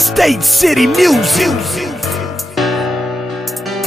State City Music.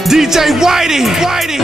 DJ Whitey. Whitey.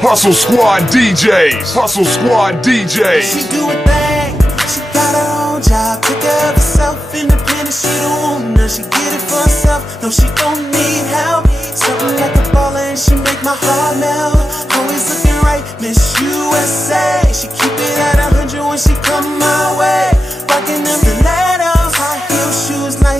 Hustle Squad DJs. Hustle Squad DJs. She do a thing, she got her own job, take care of herself, independent, she don't want none, she get it for herself, no she don't need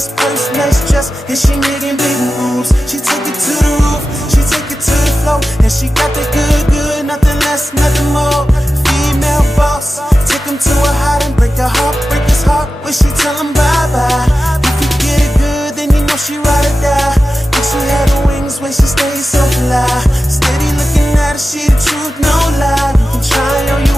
nice purse, nice dress, and she making big moves, she take it to the roof, she take it to the floor, and she got that good, good, nothing less, nothing more, female boss, take him to a hot and break her heart, break his heart, when she tell him bye-bye, if you get it good, then you know she ride or die, think she had the wings when she stays so fly, steady looking at her, she the truth, no lie, you can try all you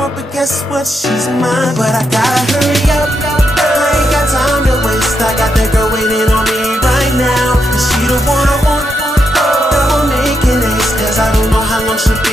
want, but guess what, she's mine, but I gotta hurry I got that girl waiting on me right now, and she the one I want, will make it ace, I don't know how long she'll be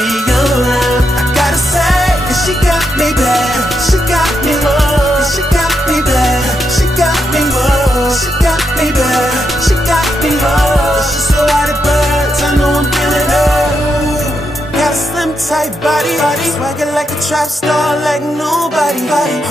body, body, swagger like a trap star, like nobody.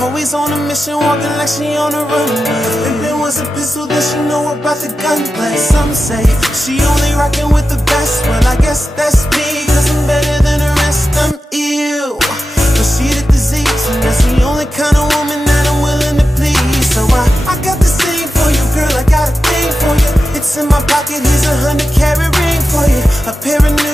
Always on a mission, walking like she on a runway. If it was a pistol, then she know about the gunplay. Some say she only rocking with the best. Well, I guess that's me, cause I'm better than the rest. I'm ill, but she the disease, and that's the only kind of woman that I'm willing to please. So I, I got the same for you, girl. I got a thing for you. It's in my pocket. Here's a hundred carat ring for you. A pair of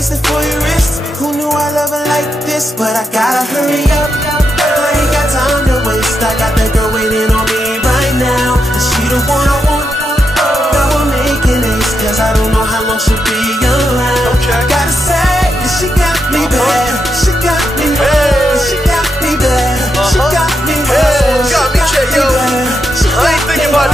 bracelet for your wrist. Who knew I love her like this? But I gotta hurry up. I ain't got time to waste. I got that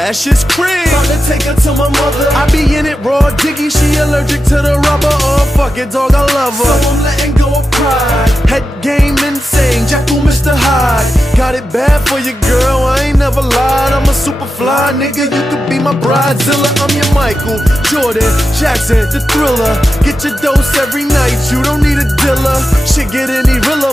cash, cream. About to take her to my mother. I be in it raw, diggy. She allergic to the rubber. Oh, fuck it, dog, I love her. So I'm letting go of pride. Head game insane, Jekyll Mr. Hyde. Got it bad for you, girl. I ain't never lied. I'm a super fly nigga. You could be my bridezilla. I'm your Michael Jordan Jackson, the thriller. Get your dose every night. You don't need a dealer. Shit get any realer.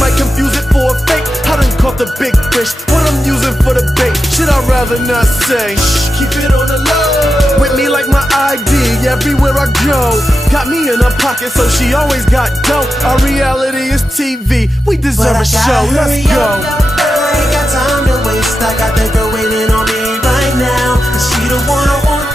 Might confuse it for a fake. I done caught the big fish, what I'm using for the bait Should I rather not say? Shh, keep it on the low. With me like my ID, everywhere I go. Got me in her pocket, so she always got dope. Our reality is TV, we deserve a show, let's go. I ain't got time to waste, I got that girl waiting on me right now. And she the one I want,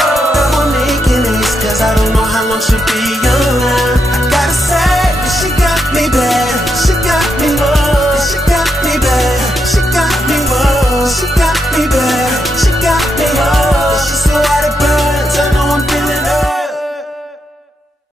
now I'm making this Cause I don't know how long she'll be around. I gotta say, she got me bad.